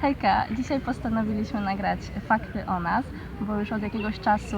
Hejka, dzisiaj postanowiliśmy nagrać fakty o nas, bo już od jakiegoś czasu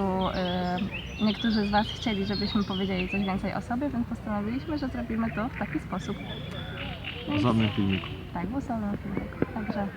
y, niektórzy z Was chcieli, żebyśmy powiedzieli coś więcej o sobie, więc postanowiliśmy, że zrobimy to w taki sposób. W osobnym filmiku. Tak, w osobnym filmiku. Także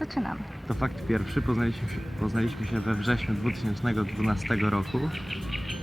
zaczynamy. To fakt pierwszy, poznaliśmy się, poznaliśmy się we wrześniu 2012 roku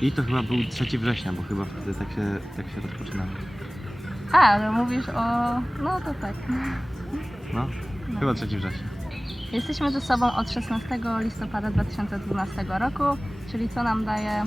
i to chyba był 3 września, bo chyba wtedy tak się, tak się rozpoczynało. A, no mówisz o... no to tak. No, chyba 3 września. Jesteśmy ze sobą od 16 listopada 2012 roku, czyli co nam daje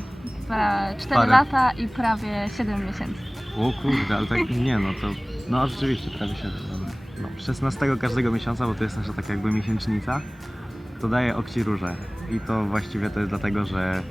pra- 4 Parę. lata i prawie 7 miesięcy. O kurde, ale tak nie no to, no rzeczywiście prawie 7. No, 16 każdego miesiąca, bo to jest nasza taka jakby miesięcznica, to daje okci róże. I to właściwie to jest dlatego, że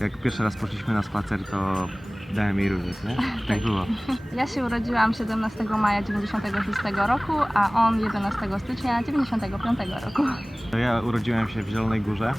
jak pierwszy raz poszliśmy na spacer, to dałem jej róże, nie? Tak było. Ja się urodziłam 17 maja 96 roku, a on 11 stycznia 95 roku. Ja urodziłem się w Zielonej Górze,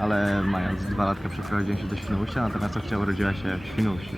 ale mając dwa latka przeprowadziłem się do Świnoujścia, natomiast Okcia urodziła się w Świnoujściu.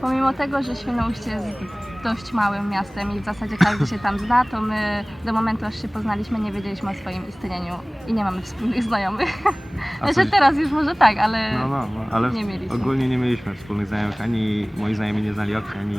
Pomimo tego, że Świnoujście jest dość małym miastem i w zasadzie każdy się tam zna, to my do momentu aż się poznaliśmy nie wiedzieliśmy o swoim istnieniu i nie mamy wspólnych znajomych. A Znaczy coś- teraz już może tak, ale No, no, no, ale nie mieliśmy. ogólnie nie mieliśmy wspólnych znajomych, ani moi znajomi nie znali Okci, ani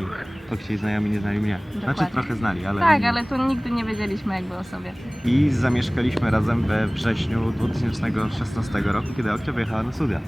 Okci znajomi nie znali mnie. Znaczy Dokładnie. trochę znali, ale... tak, ale to nigdy nie wiedzieliśmy jakby o sobie. I zamieszkaliśmy razem we wrześniu 2016 roku, kiedy Okcia wyjechała na studia.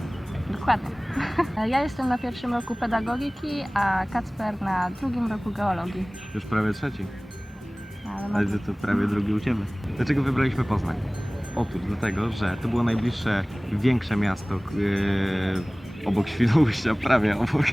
Dokładnie. Ja jestem na pierwszym roku pedagogiki, a Kacper na drugim roku geologii. Już prawie trzeci, Ale ale to prawie drugi u Ciebie. Dlaczego wybraliśmy Poznań? Otóż dlatego, że to było najbliższe większe miasto yy, obok Świnoujścia, prawie obok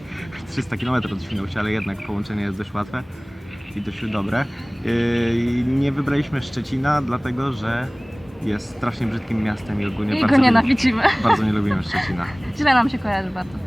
300 km od Świnoujścia, ale jednak połączenie jest dość łatwe i dość dobre. Yy, nie wybraliśmy Szczecina, dlatego że jest strasznie brzydkim miastem i ogólnie I bardzo, go nie- nienawidzimy. bardzo nie lubimy Szczecina. Źle nam się kojarzy bardzo.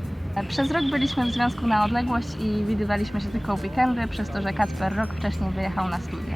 Przez rok byliśmy w związku na odległość i widywaliśmy się tylko w weekendy, przez to, że Kacper rok wcześniej wyjechał na studia.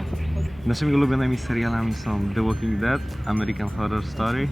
Naszymi ulubionymi serialami są The Walking Dead, American Horror Story,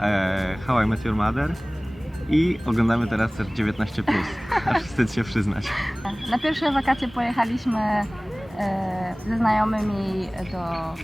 e, How I Met Your Mother i oglądamy teraz też 19+, aż wstyd się przyznać. Na pierwsze wakacje pojechaliśmy e, ze znajomymi do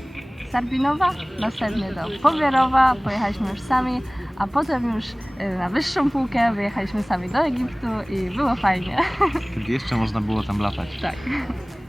Sarbinowa, następnie do Powierowa, pojechaliśmy już sami, a potem już e, na wyższą półkę wyjechaliśmy sami do Egiptu i było fajnie. Kiedy jeszcze można było tam latać. Tak.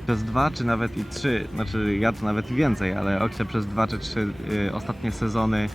Przez dwa czy nawet i trzy, znaczy ja to nawet i więcej, ale Okcia przez dwa czy trzy y, ostatnie sezony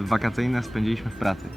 y, wakacyjne spędziliśmy w pracy.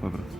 Po prostu.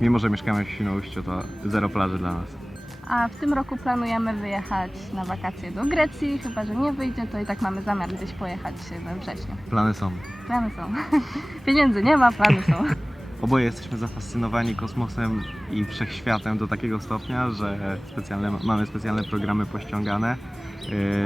Mimo, że mieszkamy w Świnoujściu, to zero plaży dla nas. A w tym roku planujemy wyjechać na wakacje do Grecji, chyba że nie wyjdzie, to i tak mamy zamiar gdzieś pojechać we wrześniu. Plany są. Plany są. Pieniędzy nie ma, plany są. Oboje jesteśmy zafascynowani kosmosem i wszechświatem do takiego stopnia, że specjalne, mamy specjalne programy pościągane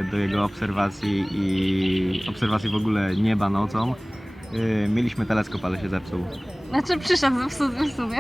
y, do jego obserwacji i obserwacji w ogóle nieba nocą. Y, Mieliśmy teleskop, ale się zepsuł. Znaczy przyszedł w sumie.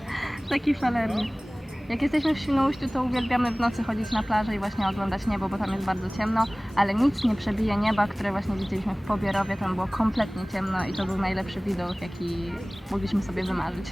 Taki falerny. Jak jesteśmy w Świnoujściu, to uwielbiamy w nocy chodzić na plażę i właśnie oglądać niebo, bo tam jest bardzo ciemno, ale nic nie przebije nieba, które właśnie widzieliśmy w Pobierowie, tam było kompletnie ciemno i to był najlepszy widok, jaki mogliśmy sobie wymarzyć.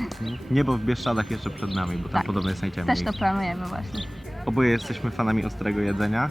Niebo w Bieszczadach jeszcze przed nami, bo tam Tak. podobno jest najciemniej. Też to planujemy właśnie. Oboje jesteśmy fanami ostrego jedzenia.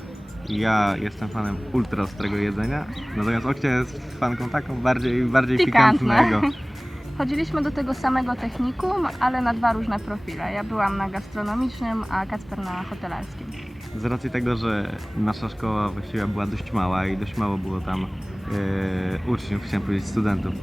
Ja jestem fanem ultra ostrego jedzenia, natomiast Okcia jest fanką taką bardziej, bardziej Pikantne. pikantnego. Chodziliśmy do tego samego technikum, ale na dwa różne profile. Ja byłam na gastronomicznym, a Kacper na hotelarskim. Z racji tego, że nasza szkoła właściwie była dość mała i dość mało było tam e, uczniów, chciałem powiedzieć studentów,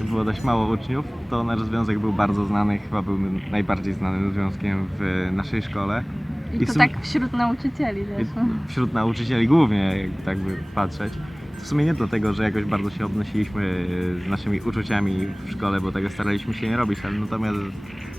było dość mało uczniów, to nasz związek był bardzo znany, chyba był najbardziej znanym związkiem w naszej szkole. I, I to sum- tak wśród nauczycieli. I Wśród nauczycieli głównie, jakby tak by patrzeć. W sumie nie dlatego, że jakoś bardzo się obnosiliśmy e, z naszymi uczuciami w szkole, bo tego staraliśmy się nie robić, ale natomiast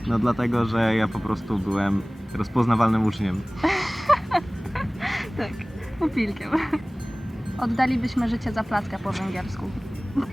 no dlatego, że ja po prostu byłem rozpoznawalnym uczniem. Tak, pupilkiem. Oddalibyśmy życie za placka po węgiersku.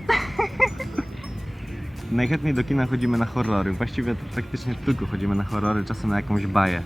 Najchętniej do kina chodzimy na horrory. Właściwie to praktycznie tylko chodzimy na horrory, czasem na jakąś baję.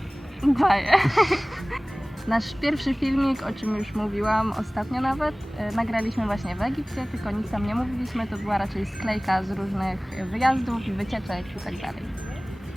Baję. Nasz pierwszy filmik, o czym już mówiłam ostatnio nawet, e, nagraliśmy właśnie w Egipcie, tylko nic tam nie mówiliśmy, to była raczej sklejka z różnych wyjazdów, wycieczek i tak dalej.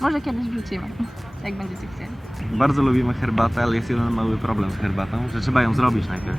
Może kiedyś wrzucimy, jak będziecie chcieli. Bardzo lubimy herbatę, ale jest jeden mały problem z herbatą, że trzeba ją zrobić najpierw.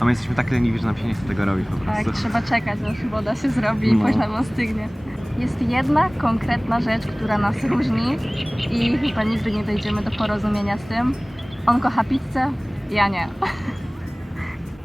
A my jesteśmy tak leniwi, że nam się nie chce tego robić po Tak, prostu. trzeba czekać, aż woda się zrobi i No. później nam ostygnie. Jest jedna konkretna rzecz, która nas różni i chyba nigdy nie dojdziemy do porozumienia z tym. On kocha pizzę, ja nie.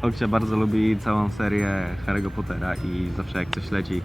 Okcia bardzo lubi całą serię Harry'ego Pottera i zawsze jak coś leci,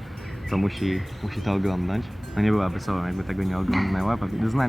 to musi, musi to oglądać. No nie byłaby sobą, jakby tego nie oglądnęła. Pewnie Zna,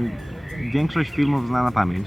większość filmów zna na pamięć.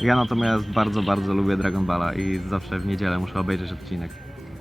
Ja natomiast bardzo, bardzo lubię Dragon Balla i zawsze w niedzielę muszę obejrzeć odcinek.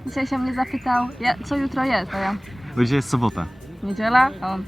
Dzisiaj się mnie zapytał, ja, co jutro jest, a ja Bo dzisiaj jest sobota. niedziela, a on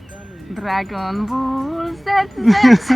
Dragon Ball Z, Z, Z.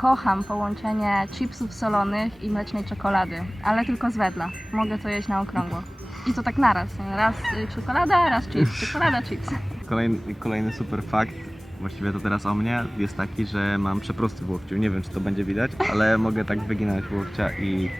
Kocham połączenie chipsów solonych i mlecznej czekolady, ale tylko z wedla. Mogę to jeść na okrągło. I to tak naraz. Raz y, czekolada, raz chips, czekolada, chips. Kolejny, kolejny super fakt, właściwie to teraz o mnie, jest taki, że mam przeprosty w łokciu. Nie wiem, czy to będzie widać, ale mogę tak wyginać łokcia i,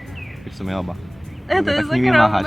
i w sumie oba. E, Mogę To jest tak nimi machać.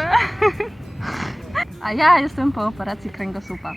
A ja jestem po operacji kręgosłupa.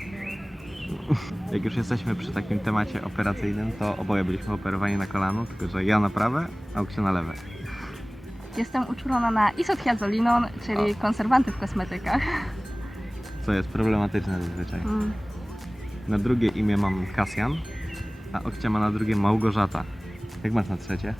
Jak już jesteśmy przy takim temacie operacyjnym, to oboje byliśmy operowani na kolano, tylko że ja na prawe, a Oksia na lewe. Jestem uczulona na isothiazolinon, czyli konserwanty w kosmetykach. Co jest problematyczne zazwyczaj. Mm. Na drugie imię mam Kasjan, a Okcia ma na drugie Małgorzata. Jak masz na trzecie?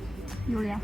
Julia.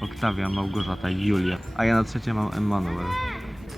Oktawia, Małgorzata, Julia. A ja na trzecie mam Emmanuel.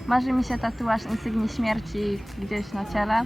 Marzy mi się tatuaż insygni śmierci gdzieś na ciele,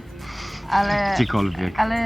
ale, Gdziekolwiek. ale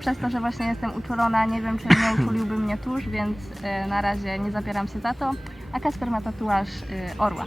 przez to, że właśnie jestem uczulona, nie wiem, czy nie uczuliłby mnie tuż, więc y, na razie nie zabieram się za to. A Kasper ma tatuaż y, orła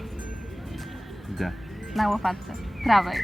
Gdzie? na łopatce prawej.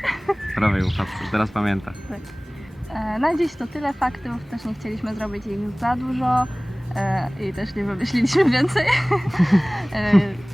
W prawej łopatce. Teraz pamiętam. E, Na dziś to tyle faktów, też nie chcieliśmy zrobić ich za dużo i też nie wymyśliliśmy więcej. E,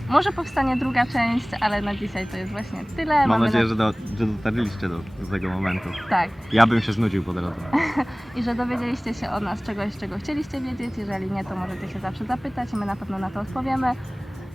Może powstanie druga część, ale na dzisiaj to jest właśnie tyle. Mam Mamy nadzieję, na- że, do, że dotarliście do, do tego momentu. Tak, Ja bym się znudził po drodze. i że dowiedzieliście się od nas czegoś, czego chcieliście wiedzieć. Jeżeli nie, to możecie się zawsze zapytać i my na pewno na to odpowiemy.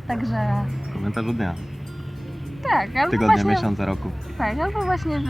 Także Komentarzu dnia. tak, albo Tygodnia, właśnie, miesiąca, roku. tak, albo właśnie w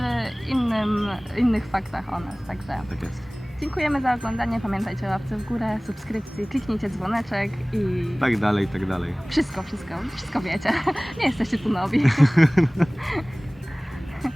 innym, innych faktach o nas. Także Tak jest. Dziękujemy za oglądanie. Pamiętajcie o łapce w górę, subskrypcji, kliknijcie dzwoneczek i Tak dalej, tak dalej. Wszystko, wszystko, wszystko wiecie. Nie jesteście tu nowi.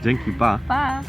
Dzięki, pa. Pa!